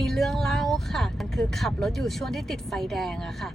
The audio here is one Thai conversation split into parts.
มีเรื่องเล่าค่ะ มันคือขับรถอยู่ช่วงที่ติดไฟแดงอะค่ะ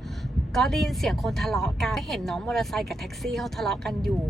ก็ได้ยินเสียงคนทะเลาะกันเห็นน้องมอเตอร์ไซค์กับแท็กซี่เขาทะเลาะกันอยู่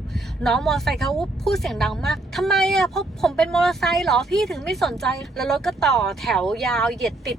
น้องมอเตอร์ไซค์เขาพูดเสียงดังมากทำไมอะเพราะผมเป็นมอเตอร์ไซค์เหรอพี่ถึงไม่สนใจ แล้วรถก็ต่อแถวยาวเหยียดติด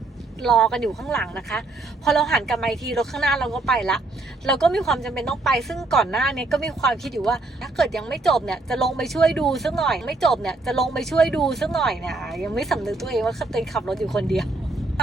รอกันอยู่ข้างหลังนะคะ พอเราหันกลับมาทีรถข้างหน้าเราก็ไปละ เราก็มีความจำเป็นต้องไป ซึ่งก่อนหน้าเนี้ก็มีความคิดอยู่ว่า ถ้าเกิดยังไม่จบเนี่ยจะลงไปช่วยดูสักหน่อย ไม่จบเนี่ยจะลงไปช่วยดูสักหน่อยเนี่ยยังไม่สำนึกตัวเองว่าตัวเองขับรถอยู่คนเดียว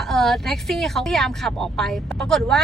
เออแท็กซี่เขาพยายามขับออกไป ปรากฏว่า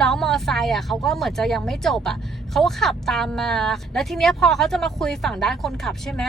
น้องมอไซค์อะเขาก็เหมือนจะยังไม่จบอะเขาก็ขับตามมา แล้วทีเนี้ยพอเขาจะมาคุยฝั่งด้านคนขับใช่ไหม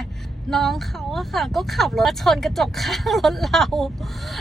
น้องเขาอะค่ะ ก็ขับรถชนกระจกข้างรถเรา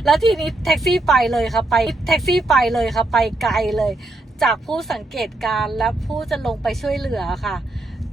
แล้วทีนี้แท็กซี่ไปเลยค่ะไปแท็กซี่ไปเลยค่ะ ไปไกลเลย จากผู้สังเกตการณ์และผู้จะลงไปช่วยเหลือค่ะ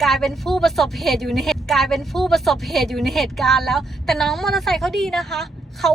กลายเป็นผู้ประสบเหตุอยู่ในเหตุกลายเป็นผู้ประสบเหตุอยู่ในเหตุการณ์แล้ว แต่น้องมอเตอร์ไซค์เขาดีนะคะเขา